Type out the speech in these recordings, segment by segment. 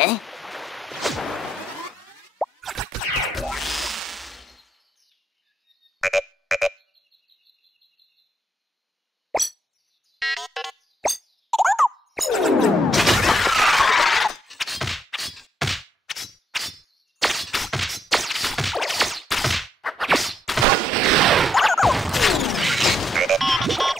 Eh?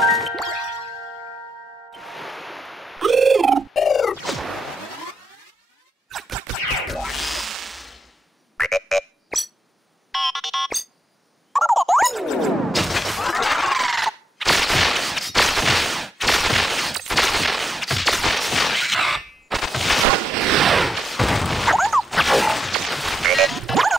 on.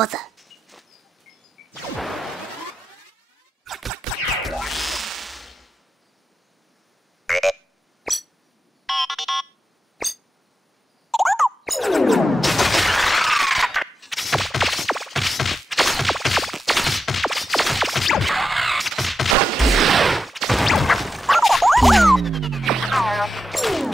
どうぞ。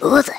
うぞ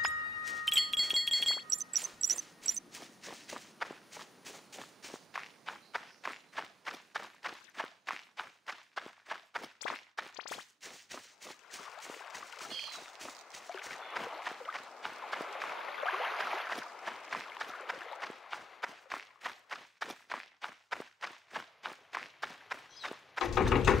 Thank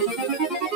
Thank you.